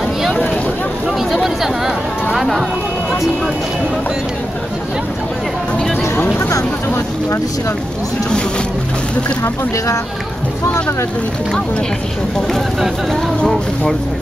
아니요? 그럼 잊어버리잖아. 알아. 하도 안 사줘가지고 아저씨가 웃을 정도로 근데 그 다음번 내가 서운하다 그랬더니 그 다음번에 갔을 때 먹었어 처음부터 바로 잘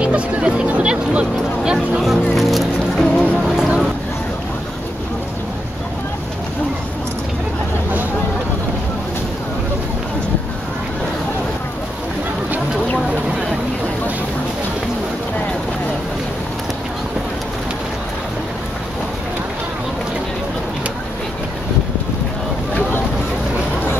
应该是这个应该不带锁的你要锁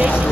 내신